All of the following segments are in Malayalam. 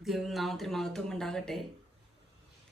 ദൈവനാമത്തിന് മഹത്വം ഉണ്ടാകട്ടെ?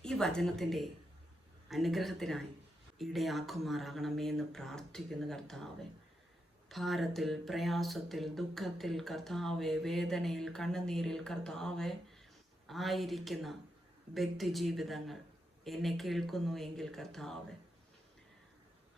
ഈ വചനത്തിന്റെ അനുഗ്രഹത്തിനായി ഇടയാക്കുമാറാകണമേ എന്ന് പ്രാർത്ഥിക്കുന്ന കർത്താവെ. ഭാരത്തിൽ പ്രയാസത്തിൽ ദുഃഖത്തിൽ കർത്താവെ വേദനയിൽ കണ്ണുനീരിൽ കർത്താവെ ആയിരിക്കുന്ന വ്യക്തി ജീവിതങ്ങൾ എന്നെ കേൾക്കുന്നു എങ്കിൽ കർത്താവെ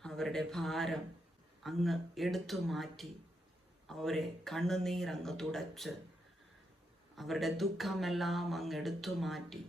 അവരുടെ ഭാരം അങ്ങ് എടുത്തു മാറ്റി അവരെ കണ്ണുനീരങ്ങ് തുടച്ച് അവരുടെ ദുഃഖമെല്ലാം അങ്ങ് എടുത്തു മാറ്റി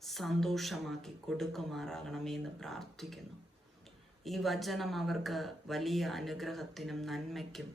സന്തോഷമാക്കി കൊടുക്കുമാറാകണമേ എന്ന് പ്രാർത്ഥിക്കുന്നു. ഈ വചനം അവർക്ക് വലിയ അനുഗ്രഹത്തിനും നന്മയ്ക്കും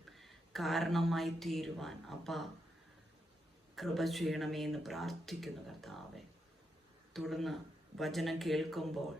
കാരണമായി തീരുവാൻ അപ്പ കൃപ ചെയ്യണമേ എന്ന് പ്രാർത്ഥിക്കുന്നു കർത്താവെ. തുടർന്ന് വചനം കേൾക്കുമ്പോൾ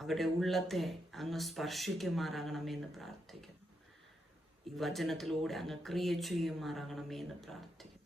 അവരുടെ ഉള്ളത്തെ അങ്ങ് സ്പർശിക്കുമാറാകണമേ എന്ന് പ്രാർത്ഥിക്കുന്നു. ഈ വചനത്തിലൂടെ അങ്ങ് ക്രിയ ചെയ്യുമാറാകണമേ എന്ന് പ്രാർത്ഥിക്കുന്നു.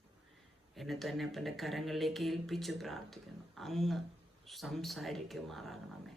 എന്നെ തന്നെ അപ്പന്റെ കരങ്ങളിലേക്ക് ഏൽപ്പിച്ച് പ്രാർത്ഥിക്കുന്നു. അങ്ങ് സംസാരിക്കുമാറാകണമേ.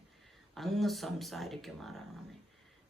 അങ്ങ് സംസാരിക്കുമാറാകണമേ.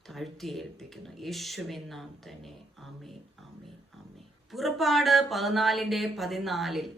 താഴ്ത്തി ഏൽപ്പിക്കുന്നു. യേശുവിൻ നാം തന്നെ ആമീൻ ആമേ ആമേ പുറപ്പാട് പതിനാലിന്റെ പതിനാലിൽ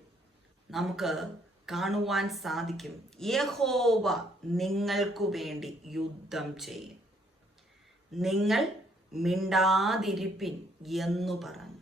നമുക്ക് കാണുവാൻ സാധിക്കും. യഹോവ നിങ്ങൾക്കു വേണ്ടി യുദ്ധം ചെയ്യും. നിങ്ങൾ മിണ്ടാതിരിപ്പിൻ എന്നു പറഞ്ഞു.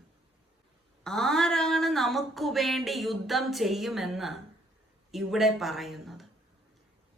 ആരാണ് നമുക്ക് വേണ്ടി യുദ്ധം ചെയ്യുമെന്ന് ഇവിടെ പറയുന്നത്?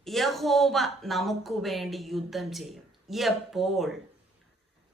യഹോവ നമുക്ക് വേണ്ടി യുദ്ധം ചെയ്യും. എപ്പോൾ?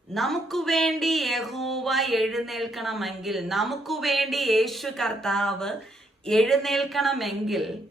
നമുക്ക് വേണ്ടി യഹോവ എഴുന്നേൽക്കണമെങ്കിൽ നമുക്ക് വേണ്ടി യേശു കർത്താവ് എഴുന്നേൽക്കണമെങ്കിൽ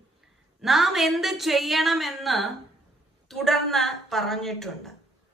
നാം എന്ത് ചെയ്യണമെന്ന് തുടർന്ന് പറഞ്ഞിട്ടുണ്ട്.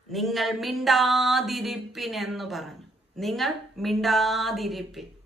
നിങ്ങൾ മിണ്ടാതിരിപ്പിൻ എന്ന് പറഞ്ഞു. നിങ്ങൾ മിണ്ടാതിരിപ്പിൻ.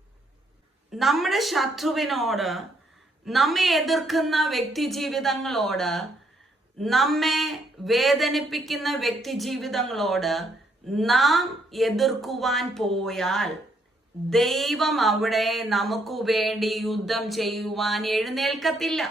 നമ്മുടെ ശത്രുവിനോട് നമ്മെ എതിർക്കുന്ന വ്യക്തി ജീവിതങ്ങളോട് നമ്മെ വേദനിപ്പിക്കുന്ന വ്യക്തി ജീവിതങ്ങളോട് നാം എതിർക്കുവാൻ പോയാൽ ദൈവം അവിടെ നമുക്ക് വേണ്ടി യുദ്ധം ചെയ്യുവാൻ എഴുന്നേൽക്കത്തില്ല.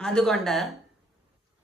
അതുകൊണ്ട്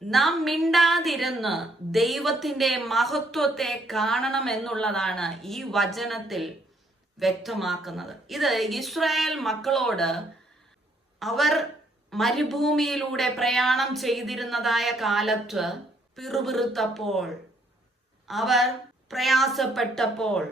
നാം മിണ്ടാതിരുന്ന് ദൈവത്തിന്റെ മഹത്വത്തെ കാണണം എന്നുള്ളതാണ് ഈ വചനത്തിൽ വ്യക്തമാക്കുന്നത്. ഇത് ഇസ്രായേൽ മക്കളോട് അവർ മരുഭൂമിയിലൂടെ പ്രയാണം ചെയ്തിരുന്നതായ കാലത്ത് പിറുപിറുത്തപ്പോൾ അവർ പ്രയാസപ്പെട്ടപ്പോൾ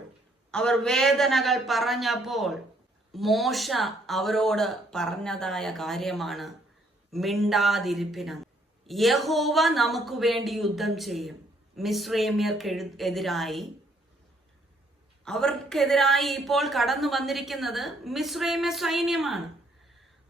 അവർ വേദനകൾ പറഞ്ഞപ്പോൾ മോശ അവരോട് പറഞ്ഞതായ കാര്യമാണ് മിണ്ടാതിരിപ്പിന്. യഹോവ നമുക്ക് വേണ്ടി യുദ്ധം ചെയ്യും. മിശ്രേമ്യർക്ക് എതിരായി അവർക്കെതിരായി ഇപ്പോൾ കടന്നു വന്നിരിക്കുന്നത് മിശ്രൈമ്യ സൈന്യമാണ്.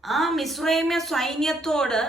ആ മിശ്രൈമ്യ സൈന്യത്തോട്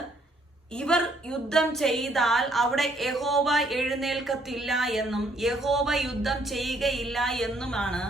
ഇവർ യുദ്ധം ചെയ്താൽ അവിടെ യഹോവ എഴുന്നേൽക്കത്തില്ല എന്നും യഹോവ യുദ്ധം ചെയ്യുകയില്ല എന്നുമാണ്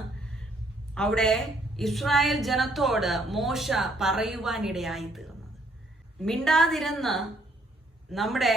അവിടെ ഇസ്രായേൽ ജനത്തോട് മോശ പറയുവാനിടയായി തീർന്നത് മിണ്ടാതിരുന്ന് നമ്മുടെ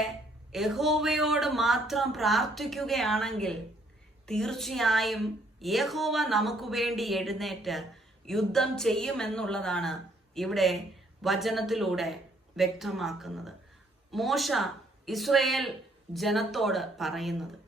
യഹോവയോട് മാത്രം പ്രാർത്ഥിക്കുകയാണെങ്കിൽ തീർച്ചയായും യഹോവ നമുക്ക് വേണ്ടി എഴുന്നേറ്റ് യുദ്ധം ചെയ്യുമെന്നുള്ളതാണ് ഇവിടെ വചനത്തിലൂടെ വ്യക്തമാക്കുന്നത്. മോശ ഇസ്രയേൽ ജനത്തോട് പറയുന്നത്.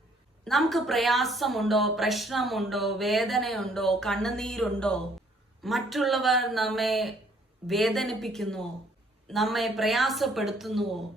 നമുക്ക് പ്രയാസമുണ്ടോ പ്രശ്നമുണ്ടോ വേദനയുണ്ടോ കണ്ണുനീരുണ്ടോ? മറ്റുള്ളവർ നമ്മെ വേദനിപ്പിക്കുന്നുവോ? നമ്മെ പ്രയാസപ്പെടുത്തുന്നുവോ?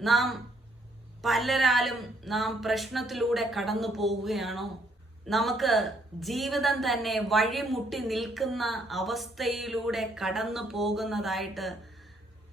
നാം പലരാലും നാം പ്രശ്നത്തിലൂടെ കടന്നു പോവുകയാണോ നമുക്ക് ജീവിതം തന്നെ വഴിമുട്ടി നിൽക്കുന്ന അവസ്ഥയിലൂടെ കടന്നു പോകുന്നതായിട്ട്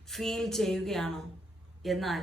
ഫീൽ ചെയ്യുകയാണോ? എന്നാൽ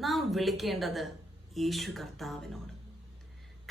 നാം വിളിക്കേണ്ടത് യേശു കർത്താവിനോട്.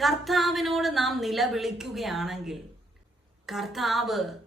കർത്താവിനോട് നാം നിലവിളിക്കുകയാണെങ്കിൽ കർത്താവ്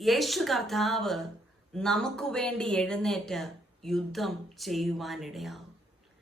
യേശു കർത്താവ് നമുക്ക് വേണ്ടി എഴുന്നേറ്റ് യുദ്ധം ചെയ്യുവാനിടയാവും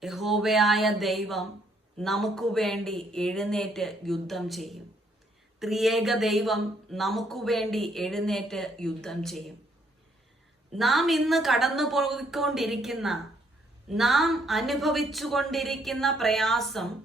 യഹോവയായ ദൈവം നമുക്ക് വേണ്ടി എഴുന്നേറ്റ് യുദ്ധം ചെയ്യും. ത്രിയേക ദൈവം നമുക്കു വേണ്ടി എഴുന്നേറ്റ് യുദ്ധം ചെയ്യും. നാം ഇന്ന് കടന്നു പോയിക്കൊണ്ടിരിക്കുന്ന നാം അനുഭവിച്ചു കൊണ്ടിരിക്കുന്ന പ്രയാസം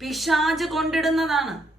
പിശാജ് കൊണ്ടിടുന്നതാണ്.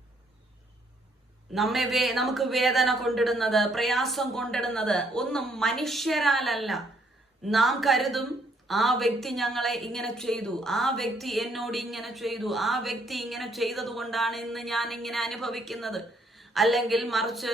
നമ്മെ വേ നമുക്ക് വേദന കൊണ്ടിടുന്നത് പ്രയാസം കൊണ്ടിടുന്നത് ഒന്നും മനുഷ്യരാലല്ല. നാം കരുതും ആ വ്യക്തി ഞങ്ങളെ ഇങ്ങനെ ചെയ്തു ആ വ്യക്തി എന്നോട് ഇങ്ങനെ ചെയ്തു ആ വ്യക്തി ഇങ്ങനെ ചെയ്തത് കൊണ്ടാണ് ഇന്ന് ഞാൻ ഇങ്ങനെ അനുഭവിക്കുന്നത്. അല്ലെങ്കിൽ മറിച്ച്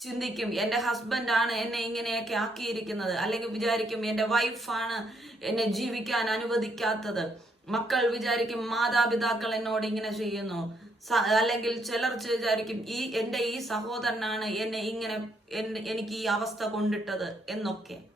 ചിന്തിക്കും എന്റെ ഹസ്ബൻഡാണ് എന്നെ ഇങ്ങനെയൊക്കെ ആക്കിയിരിക്കുന്നത്. അല്ലെങ്കിൽ വിചാരിക്കും എന്റെ വൈഫാണ് എന്നെ ജീവിക്കാൻ അനുവദിക്കാത്തത്. മക്കൾ വിചാരിക്കും മാതാപിതാക്കൾ എന്നോട് ഇങ്ങനെ ചെയ്യുന്നു. അല്ലെങ്കിൽ ചിലർ വിചാരിക്കും ഈ എന്റെ ഈ സഹോദരനാണ് എന്നെ ഇങ്ങനെ എനിക്ക് ഈ അവസ്ഥ കൊണ്ടിട്ടത് എന്നൊക്കെ.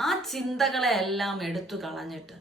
ആ ചിന്തകളെ എല്ലാം എടുത്തു കളഞ്ഞിട്ട്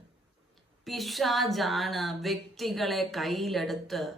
പിശാജാണ് വ്യക്തികളെ കയ്യിലെടുത്ത്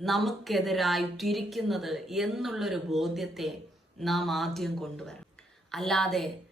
നമുക്കെതിരായി തിരിക്കുന്നത് എന്നുള്ളൊരു ബോധ്യത്തെ നാം ആദ്യം കൊണ്ടുവരണം. അല്ലാതെ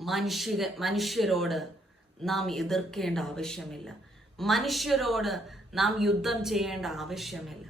മനുഷ്യ മനുഷ്യരോട് നാം എതിർക്കേണ്ട ആവശ്യമില്ല. മനുഷ്യരോട് നാം യുദ്ധം ചെയ്യേണ്ട ആവശ്യമില്ല.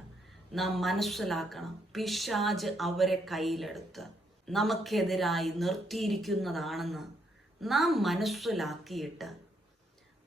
നാം മനസ്സിലാക്കണം പിശാജ് അവരെ കയ്യിലെടുത്ത് നമുക്കെതിരായി നിർത്തിയിരിക്കുന്നതാണെന്ന് നാം മനസ്സിലാക്കിയിട്ട്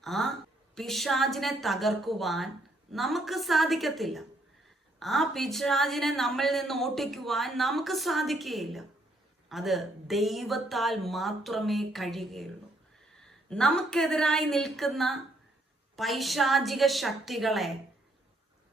ആ പിശാചിനെ തകർക്കുവാൻ നമുക്ക് സാധിക്കത്തില്ല. ആ പിശാചിനെ നമ്മളിൽ നിന്ന് ഓട്ടിക്കുവാൻ നമുക്ക് സാധിക്കുകയില്ല. അത് ദൈവത്താൽ മാത്രമേ കഴിയുകയുള്ളൂ. നമുക്കെതിരായി നിൽക്കുന്ന പൈശാചിക ശക്തികളെ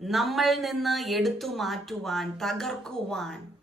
നമ്മൾ നിന്ന് എടുത്തു മാറ്റുവാൻ തകർക്കുവാൻ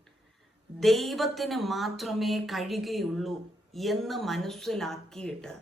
ദൈവത്തിന് മാത്രമേ കഴിയുകയുള്ളൂ. എന്ന് മനസ്സിലാക്കിയിട്ട്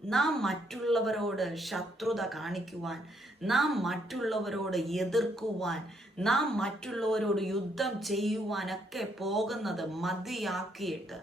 നാം മറ്റുള്ളവരോട് ശത്രുത കാണിക്കുവാൻ നാം മറ്റുള്ളവരോട് എതിർക്കുവാൻ നാം മറ്റുള്ളവരോട് യുദ്ധം ചെയ്യുവാനൊക്കെ പോകുന്നത് മതിയാക്കിയിട്ട്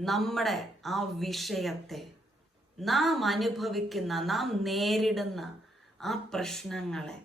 നമ്മുടെ ആ വിഷയത്തെ നാം അനുഭവിക്കുന്ന നാം നേരിടുന്ന ആ പ്രശ്നങ്ങളെ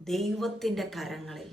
ദൈവത്തിന്റെ കരങ്ങളിൽ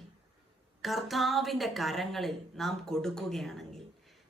കർത്താവിന്റെ കരങ്ങളിൽ നാം കൊടുക്കുകയാണെങ്കിൽ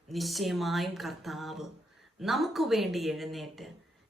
നിശ്ചയമായും കർത്താവ് നമുക്ക് വേണ്ടി എഴുന്നേറ്റ്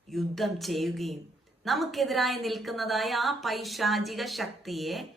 യുദ്ധം ചെയ്യുകയും നമുക്കെതിരായി നിൽക്കുന്നതായ ആ പൈശാചിക ശക്തിയെ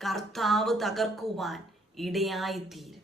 കർത്താവ് തകർക്കുവാൻ ഇടയായിത്തീരും.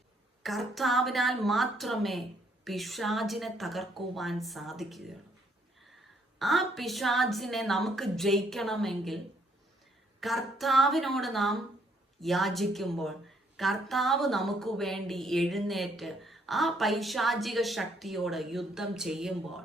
കർത്താവിനാൽ മാത്രമേ പിശാചിനെ തകർക്കുവാൻ സാധിക്കുകയുള്ളൂ. ആ പിശാചിനെ നമുക്ക് ജയിക്കണമെങ്കിൽ കർത്താവിനോട് നാം യാചിക്കുമ്പോൾ കർത്താവ് നമുക്ക് വേണ്ടി എഴുന്നേറ്റ് ആ പൈശാചിക ശക്തിയോട് യുദ്ധം ചെയ്യുമ്പോൾ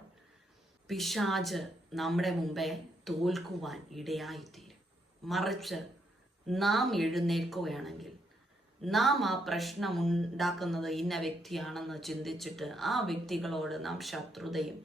പിശാജ് നമ്മുടെ മുമ്പേ തോൽക്കുവാൻ ഇടയായിത്തീരും. മറിച്ച് നാം എഴുന്നേൽക്കുകയാണെങ്കിൽ നാം ആ പ്രശ്നം ഉണ്ടാക്കുന്നത് ഇന്ന വ്യക്തിയാണെന്ന് ചിന്തിച്ചിട്ട് ആ വ്യക്തികളോട് നാം ശത്രുതയും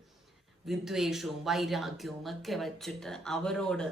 വിദ്വേഷവും വൈരാഗ്യവും ഒക്കെ വച്ചിട്ട് അവരോട്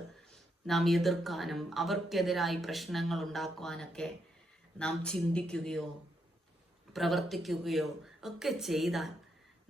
നാം എതിർക്കാനും അവർക്കെതിരായി പ്രശ്നങ്ങൾ ഉണ്ടാക്കുവാനൊക്കെ നാം ചിന്തിക്കുകയോ പ്രവർത്തിക്കുകയോ ഒക്കെ ചെയ്താൽ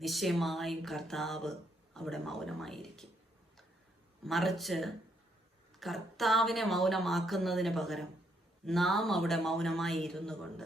നിശ്ചയമായും കർത്താവ് അവിടെ മൗനമായിരിക്കും. മറിച്ച് കർത്താവിനെ മൗനമാക്കുന്നതിന് പകരം നാം അവിടെ മൗനമായി ഇരുന്നു കൊണ്ട്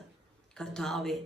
കർത്താവെ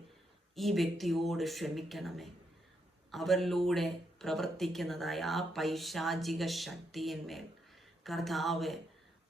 ഈ വ്യക്തിയോട് ക്ഷമിക്കണമേ. അവരിലൂടെ പ്രവർത്തിക്കുന്നതായ ആ പൈശാചിക ശക്തിയിന്മേൽ കർത്താവ്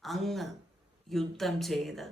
അങ്ങ് യുദ്ധം ചെയ്ത്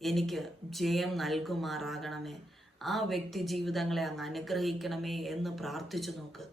എനിക്ക് ജയം നൽകുമാറാകണമേ. ആ വ്യക്തി ജീവിതങ്ങളെ അങ്ങ് അനുഗ്രഹിക്കണമേ എന്ന് പ്രാർത്ഥിച്ചു നോക്ക്.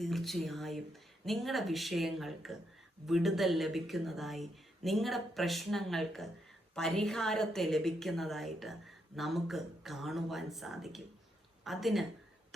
തീർച്ചയായും നിങ്ങളുടെ വിഷയങ്ങൾക്ക് വിടുതൽ ലഭിക്കുന്നതായി നിങ്ങളുടെ പ്രശ്നങ്ങൾക്ക് പരിഹാരത്തെ ലഭിക്കുന്നതായിട്ട് നമുക്ക് കാണുവാൻ സാധിക്കും. അതിന്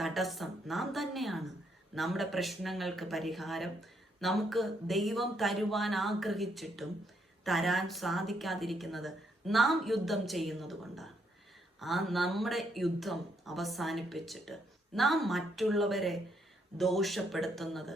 തടസ്സം നാം തന്നെയാണ്. നമ്മുടെ പ്രശ്നങ്ങൾക്ക് പരിഹാരം നമുക്ക് ദൈവം തരുവാൻ ആഗ്രഹിച്ചിട്ടും തരാൻ സാധിക്കാതിരിക്കുന്നത് നാം യുദ്ധം ചെയ്യുന്നത് കൊണ്ടാണ്. ആ നമ്മുടെ യുദ്ധം അവസാനിപ്പിച്ചിട്ട് നാം മറ്റുള്ളവരെ ദോഷപ്പെടുത്തുന്നത്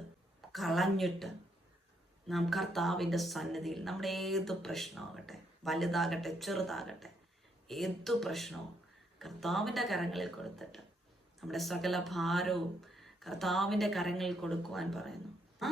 കളഞ്ഞിട്ട് നാം കർത്താവിന്റെ സന്നിധിയിൽ നമ്മുടെ ഏത് പ്രശ്നമാകട്ടെ വലുതാകട്ടെ ചെറുതാകട്ടെ ഏത് പ്രശ്നവും കർത്താവിന്റെ കരങ്ങളിൽ കൊടുത്തിട്ട് നമ്മുടെ സകല ഭാരവും കർത്താവിന്റെ കരങ്ങളിൽ കൊടുക്കുവാൻ പറയുന്നു. ആ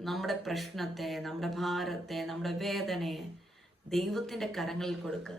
നമ്മുടെ പ്രശ്നത്തെ നമ്മുടെ ഭാരത്തെ നമ്മുടെ വേദനയെ ദൈവത്തിന്റെ കരങ്ങളിൽ കൊടുക്ക്.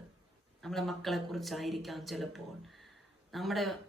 നമ്മുടെ മക്കളെ കുറിച്ചായിരിക്കാം ചിലപ്പോൾ. നമ്മുടെ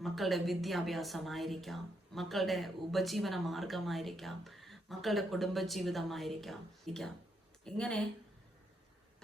മക്കളുടെ വിദ്യാഭ്യാസമായിരിക്കാം. മക്കളുടെ ഉപജീവന മാർഗമായിരിക്കാം മക്കളുടെ കുടുംബജീവിതമായിരിക്കാം. ഇരിക്കാം. ഇങ്ങനെ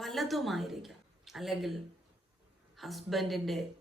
പലതുമായിരിക്കാം. അല്ലെങ്കിൽ ഹസ്ബൻഡിന്റെ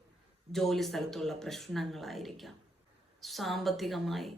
ജോലി സ്ഥലത്തുള്ള പ്രശ്നങ്ങളായിരിക്കാം. സാമ്പത്തികമായി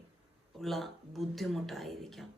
ഉള്ള ബുദ്ധിമുട്ടായിരിക്കാം.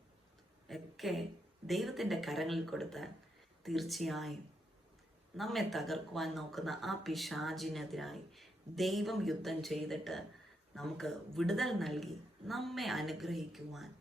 ഒക്കെ ദൈവത്തിന്റെ കരങ്ങളിൽ കൊടുത്താൽ തീർച്ചയായും നമ്മെ തകർക്കുവാൻ നോക്കുന്ന ആ പിശാചിനെതിരായി ദൈവം യുദ്ധം ചെയ്തിട്ട് നമുക്ക് വിടുതൽ നൽകി നമ്മെ അനുഗ്രഹിക്കുവാൻ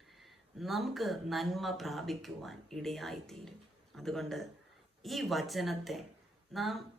നമുക്ക് നന്മ പ്രാപിക്കുവാൻ ഇടയായിത്തീരും. അതുകൊണ്ട് ഈ വചനത്തെ നാം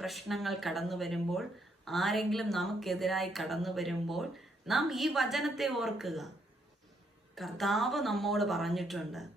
പ്രശ്നങ്ങൾ കടന്നു വരുമ്പോൾ ആരെങ്കിലും നമുക്കെതിരായി കടന്നു വരുമ്പോൾ നാം ഈ വചനത്തെ ഓർക്കുക. കർത്താവ് നമ്മോട് പറഞ്ഞിട്ടുണ്ട്.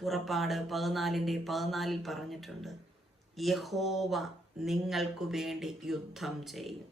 പുറപ്പാട് പതിനാലിന്റെ പതിനാലിൽ പറഞ്ഞിട്ടുണ്ട്. യഹോവ നിങ്ങൾക്കു വേണ്ടി യുദ്ധം ചെയ്യും.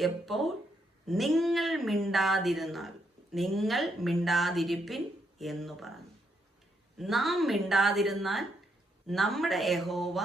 എപ്പോൾ? നിങ്ങൾ മിണ്ടാതിരുന്നാൽ നിങ്ങൾ മിണ്ടാതിരിപ്പിൻ എന്ന് പറഞ്ഞു. നാം മിണ്ടാതിരുന്നാൽ നമ്മുടെ യഹോവ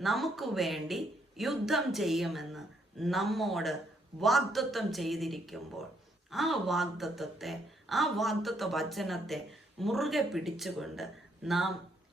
നമുക്ക് വേണ്ടി യുദ്ധം ചെയ്യുമെന്ന് നമ്മോട് വാഗ്ദത്വം ചെയ്തിരിക്കുമ്പോൾ ആ വാഗ്ദത്വത്തെ ആ വാഗ്ദത്വ വചനത്തെ മുറുകെ പിടിച്ചുകൊണ്ട് നാം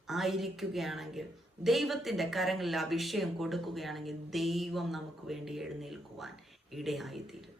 ആയിരിക്കുകയാണെങ്കിൽ ദൈവത്തിന്റെ കരങ്ങളിൽ അഭിഷേകം കൊടുക്കുകയാണെങ്കിൽ ദൈവം നമുക്ക് വേണ്ടി എഴുന്നേൽക്കുവാൻ ഇടയായിത്തീരും.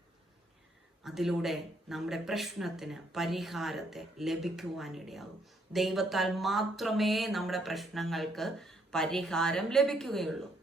അതിലൂടെ നമ്മുടെ പ്രശ്നത്തിന് പരിഹാരത്തെ ലഭിക്കുവാനിടയാകും ദൈവത്താൽ മാത്രമേ നമ്മുടെ പ്രശ്നങ്ങൾക്ക് പരിഹാരം ലഭിക്കുകയുള്ളൂ.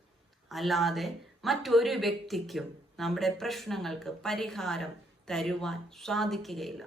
അല്ലാതെ മറ്റൊരു വ്യക്തിക്കും നമ്മുടെ പ്രശ്നങ്ങൾക്ക് പരിഹാരം തരുവാൻ സാധിക്കുകയില്ല.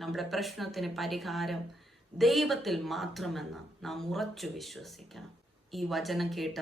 നമ്മുടെ പ്രശ്നത്തിന് പരിഹാരം ദൈവത്തിൽ മാത്രമെന്ന് നാം ഉറച്ചു വിശ്വസിക്കണം. ഈ വചനം കേട്ട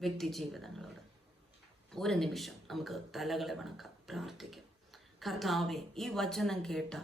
വ്യക്തി ജീവിതങ്ങളോട്. ഒരു നിമിഷം നമുക്ക് തലകളെ വണക്കാം പ്രാർത്ഥിക്കാം. കർത്താവെ ഈ വചനം കേട്ട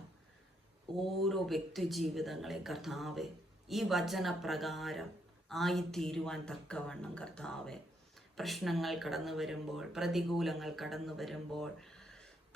ഓരോ വ്യക്തി ജീവിതങ്ങളെ കർത്താവെ ഈ വചനപ്രകാരം ആയിത്തീരുവാൻ തക്കവണ്ണം കർത്താവെ. പ്രശ്നങ്ങൾ കടന്നു വരുമ്പോൾ പ്രതികൂലങ്ങൾ കടന്നു വരുമ്പോൾ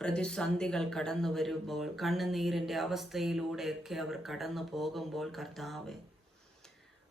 പ്രതിസന്ധികൾ കടന്നു വരുമ്പോൾ കണ്ണുനീരിന്റെ അവസ്ഥയിലൂടെയൊക്കെ അവർ കടന്നു പോകുമ്പോൾ കർത്താവെ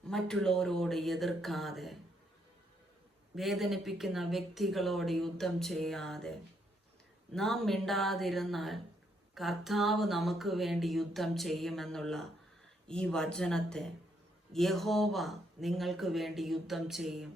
മറ്റുള്ളവരോട് എതിർക്കാതെ വേദനിപ്പിക്കുന്ന വ്യക്തികളോട് യുദ്ധം ചെയ്യാതെ നാം മിണ്ടാതിരുന്നാൽ കർത്താവ് നമുക്ക് വേണ്ടി യുദ്ധം ചെയ്യുമെന്നുള്ള ഈ വചനത്തെ യഹോവ നിങ്ങൾക്ക് വേണ്ടി യുദ്ധം ചെയ്യും.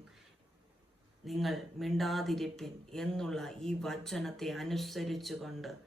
നിങ്ങൾ മിണ്ടാതിരിപ്പിൻ എന്നുള്ള ഈ വചനത്തെ അനുസരിച്ചുകൊണ്ട്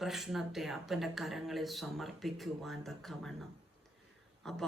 പ്രശ്നത്തെ അപ്പന്റെ കരങ്ങളിൽ സമർപ്പിക്കുവാൻ തക്കവണ്ണം അപ്പ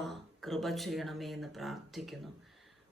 കൃപ ചെയ്യണമേ എന്ന് പ്രാർത്ഥിക്കുന്നു.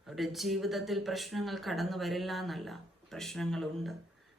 അവരുടെ ജീവിതത്തിൽ പ്രശ്നങ്ങൾ കടന്നു വരില്ല എന്നല്ല പ്രശ്നങ്ങളുണ്ട്.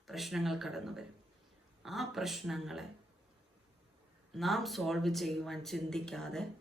പ്രശ്നങ്ങൾ കടന്നു വരും. ആ പ്രശ്നങ്ങളെ നാം സോൾവ് ചെയ്യുവാൻ ചിന്തിക്കാതെ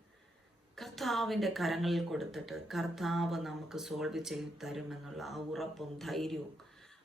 കർത്താവിന്റെ കരങ്ങളിൽ കൊടുത്തിട്ട് കർത്താവ് നമുക്ക് സോൾവ് ചെയ്തു തരുമെന്നുള്ള ആ ഉറപ്പും ധൈര്യവും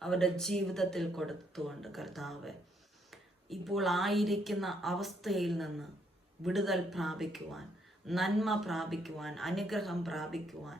അവരുടെ ജീവിതത്തിൽ കൊടുത്തുകൊണ്ട് കർത്താവ് ഇപ്പോൾ ആയിരിക്കുന്ന അവസ്ഥയിൽ നിന്ന് വിടുതൽ പ്രാപിക്കുവാൻ നന്മ പ്രാപിക്കുവാൻ അനുഗ്രഹം പ്രാപിക്കുവാൻ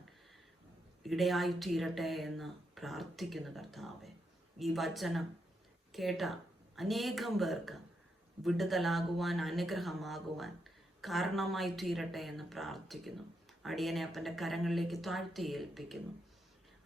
ഇടയായി തീരട്ടെ എന്ന് പ്രാർത്ഥിക്കുന്നു കർത്താവെ ഈ വചനം കേട്ട അനേകം പേർക്ക് വിടുതലാകുവാൻ അനുഗ്രഹമാകുവാൻ കാരണമായി തീരട്ടെ എന്ന് പ്രാർത്ഥിക്കുന്നു. അടിയനെ അപ്പന്റെ കരങ്ങളിലേക്ക് താഴ്ത്തി ഏൽപ്പിക്കുന്നു.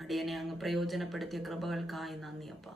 അടിയനെ അങ്ങ് പ്രയോജനപ്പെടുത്തിയ കൃപകൾക്കായി നന്ദി അപ്പ.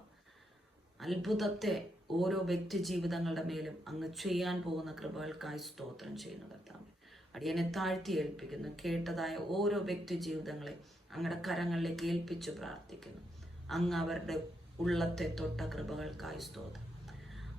അത്ഭുതത്തെ ഓരോ വ്യക്തി ജീവിതങ്ങളുടെ മേലും അങ്ങ് ചെയ്യാൻ പോകുന്ന കൃപകൾക്കായി സ്തോത്രം ചെയ്യുന്നു കർത്താവ്. അടിയനെ താഴ്ത്തി ഏൽപ്പിക്കുന്നു. കേട്ടതായ ഓരോ വ്യക്തി ജീവിതങ്ങളെ അങ്ങയുടെ കരങ്ങളിലേക്ക് ഏൽപ്പിച്ചു പ്രാർത്ഥിക്കുന്നു. അങ്ങ് അവരുടെ ഉള്ളത്തെ തൊട്ട കൃപകൾക്കായി സ്തോത്രം.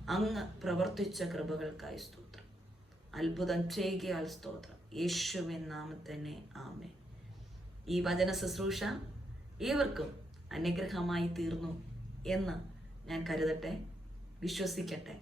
അങ്ങ് പ്രവർത്തിച്ച കൃപകൾക്കായി സ്തോത്രം. അത്ഭുതം ചെയ്യുകയാൽ സ്തോത്രം. യേശുവിൻ നാമത്തന്നെ ആമേ ഈ വചന ശുശ്രൂഷ ഏവർക്കും അനുഗ്രഹമായി തീർന്നു എന്ന് ഞാൻ കരുതട്ടെ വിശ്വസിക്കട്ടെ.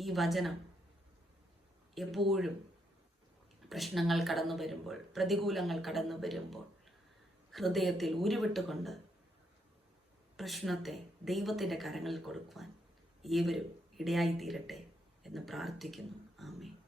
ഈ വചനം എപ്പോഴും പ്രശ്നങ്ങൾ കടന്നു വരുമ്പോൾ പ്രതികൂലങ്ങൾ കടന്നു വരുമ്പോൾ ഹൃദയത്തിൽ ഉരുവിട്ടുകൊണ്ട് പ്രശ്നത്തെ ദൈവത്തിന്റെ കരങ്ങളിൽ കൊടുക്കുവാൻ ഏവരും ഇടയായിത്തീരട്ടെ എന്ന് പ്രാർത്ഥിക്കുന്നു. ആമേ